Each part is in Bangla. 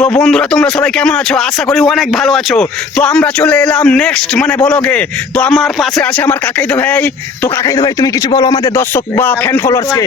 তো বন্ধুরা তোমরা সবাই কেমন আছো? আশা করি অনেক ভালো আছো। তো আমরা চলে এলাম নেক্সট মানে বলোগে তো আমার পাশে আছে আমার কাকাইতো ভাই। তো কাকাইতো ভাই তুমি কিছু বলো আমাদের দর্শক বা ফ্যান ফলোয়ার্সকে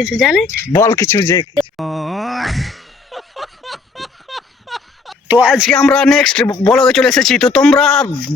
কিছু জানে? বল কিছু যে তো আজকে আমরা নেক্সট ব্লগে চলে এসেছি। তো তোমরা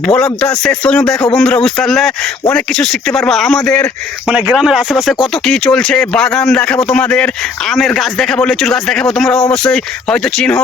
ব্লগটা শেষ পর্যন্ত দেখো বন্ধুরা, বুঝতে পারলে? অনেক কিছু শিখতে পারবা। আমাদের মানে গ্রামের আশেপাশে কত কি চলছে, বাগান দেখাবো তোমাদের, আমের গাছ দেখাবো, লিচুর গাছ দেখাবো, তোমরা অবশ্যই হয়তো চিনহ।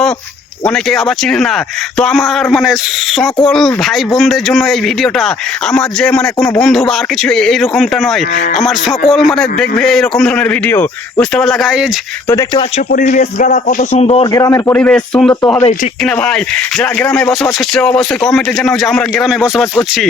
অনেকে আবার চিনে না। তো আমার মানে সকল ভাই বোনদের জন্য এই ভিডিওটা, আমার যে মানে কোনো বন্ধু বা আর কিছু এইরকমটা নয়, আমার সকল মানে দেখবে এরকম ধরনের ভিডিও। বুঝতে পারলা গাইজ তো দেখতে পাচ্ছ, পরিবেশ, গালা কত সুন্দর, গ্রামের পরিবেশ সুন্দর তো হবেই, ঠিক কিনা ভাই? যারা গ্রামে বসবাস করছে, অবশ্যই কমেন্টে জানাও যে আমরা গ্রামে বসবাস করছি।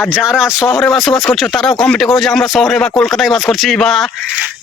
আর যারা শহরে বসবাস করছ, তারাও কমেন্টে করো যে আমরা শহরে বা কলকাতায় বাস করছি বা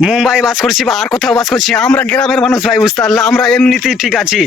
মুম্বাই বাস করছি বা আর কোথাও বাস করছি আমরা গ্রামের মানুষ ভাই, বুঝতে পারলে? আমরা এমনিতেই ঠিক আছি।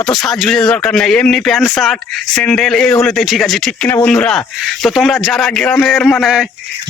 অত সাজগুজের দরকার নেই। এমনি প্যান্ট, শার্ট, স্যান্ডেল এইগুলোতেই ঠিক আছে। ঠিক কিনা বন্ধুরা? তো তোমরা যারা গ্রামের মানে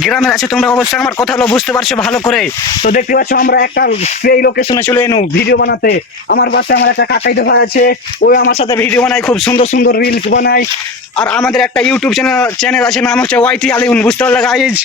গ্রামের আছো, তোমরা অবশ্যই আমার কথাগুলো বুঝতে পারছ ভালো করে। তো দেখতে পাচ্ছ, আমরা একটা সেই লোকেশনে চলে এনু ভিডিও বানাতে। আমার পাশে আমার একটা কাকাই ভাই আছে ওই আমার সাথে ভিডিও বানায়, খুব সুন্দর সুন্দর রিলস বানায়। আর আমাদের একটা ইউটিউব চ্যানেল চ্যানেল আছে, নাম হচ্ছে ওয়াইটি আলিগুন বুঝতে পারলে গাইজ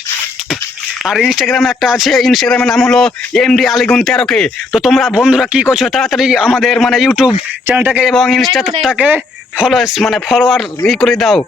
আর ইনস্টাগ্রামে একটা আছে ইনস্টাগ্রামের নাম হলো এম এমডি আলিগুন তেরোকে তো তোমরা বন্ধুরা কি করছ তাড়াতাড়ি আমাদের মানে ইউটিউব চ্যানেলটাকে এবং ইনস্টাটাকে ফলো মানে ফলোয়ার ই করে দাও।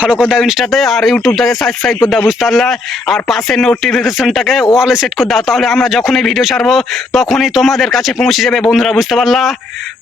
ফলো করে দাও ইনস্টাতে আর ইউটিউবটাকে সাবস্ক্রাইব করে দাও বুঝতে পারলে? আর পাশের নোটিফিকেশনটাকে ওয়ালে সেট করে দাও তাহলে আমরা যখনই ভিডিও ছাড়বো তখনই তোমাদের কাছে পৌঁছে যাবে বন্ধুরা বুঝতে পারলা?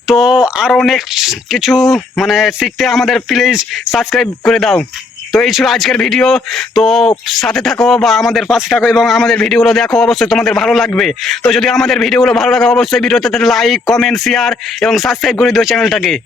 তো আরও নেক্সট কিছু মানে শিখতে আমাদের প্লিজ সাবস্ক্রাইব করে দাও। তো এই ছিল আজকের ভিডিও। তো সাথে থাকো বা আমাদের পাশে থাকো এবং আমাদের ভিডিওগুলো দেখো, অবশ্যই তোমাদের ভালো লাগবে। তো যদি আমাদের ভিডিওগুলো ভালো লাগে, অবশ্যই ভিডিওতে লাইক, কমেন্ট শেয়ার এবং সাবস্ক্রাইব করে দিও চ্যানেলটাকে।